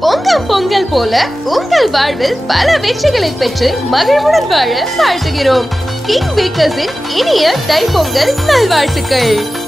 பொங்கல் பொங்கல் போல உங்கள் வாழ்வில் பல வெற்றிகளை பெற்று மகிழ்வுடன் வாழ வாழ்த்துகிறோம். கிங் பேக்கர்ஸின் இனிய தை பொங்கல் நல்வாழ்த்துக்கள்.